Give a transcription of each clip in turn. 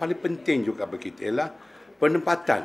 paling penting juga bagi kita ialah penempatan.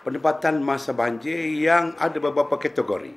Penempatan masa banjir yang ada beberapa kategori.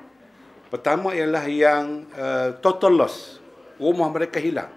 Pertama ialah yang uh, total loss. Rumah mereka hilang.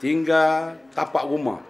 Tinggal tapak rumah.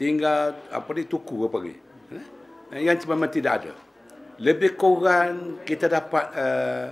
Tinggal apa ni tuku apa lagi. Eh? Yang memang tidak ada. Lebih kurang kita dapat uh,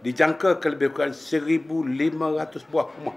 dijangka lebih kurang 1,500 buah rumah.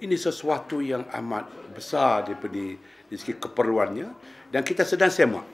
Ini sesuatu yang amat besar daripada di segi keperluannya dan kita sedang semak.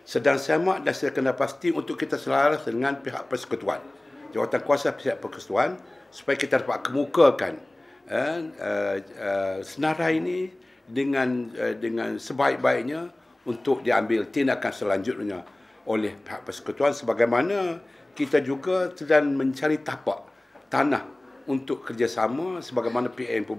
Sedang semak dan saya kena pasti untuk kita selaras dengan pihak persekutuan. Jawatan kuasa pihak persekutuan supaya kita dapat kemukakan uh, uh, uh, senarai ini dengan uh, dengan sebaik-baiknya untuk diambil tindakan selanjutnya oleh pihak persekutuan sebagaimana kita juga sedang mencari tapak tanah untuk kerjasama sebagaimana PM pun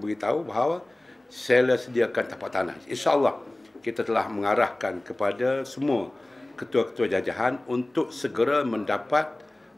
beritahu bahawa saya sediakan tapak tanah. InsyaAllah kita telah mengarahkan kepada semua ketua-ketua jajahan untuk segera mendapat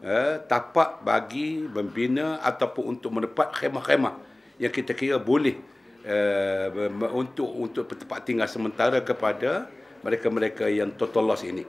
eh, tapak bagi membina ataupun untuk mendapat khemah-khemah yang kita kira boleh eh, untuk untuk tempat tinggal sementara kepada mereka-mereka yang total loss ini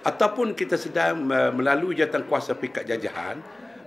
ataupun kita sedang melalui jawatan kuasa pikat jajahan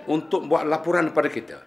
untuk buat laporan kepada kita.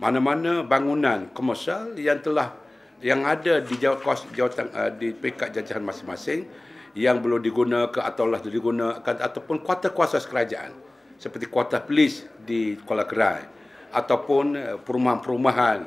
Mana-mana bangunan komersial yang telah yang ada di jawatan uh, di pikat jajahan masing-masing yang belum digunakan atau telah digunakan ataupun kuasa-kuasa kerajaan seperti kuota polis di Kuala Kerai ataupun uh, perumahan-perumahan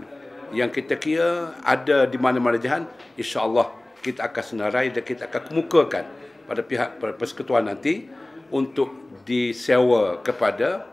yang kita kira ada di mana-mana jahan insya-Allah kita akan senarai dan kita akan kemukakan pada pihak persekutuan nanti untuk disewa kepada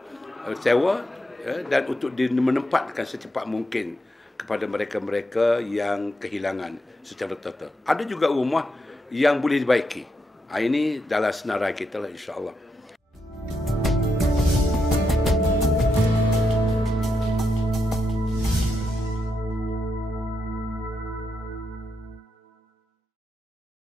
sewa uh, dan untuk menempatkan secepat mungkin kepada mereka-mereka yang kehilangan secara total. Ada juga rumah yang boleh dibaiki. Ha, ini dalam senarai kita lah insya-Allah.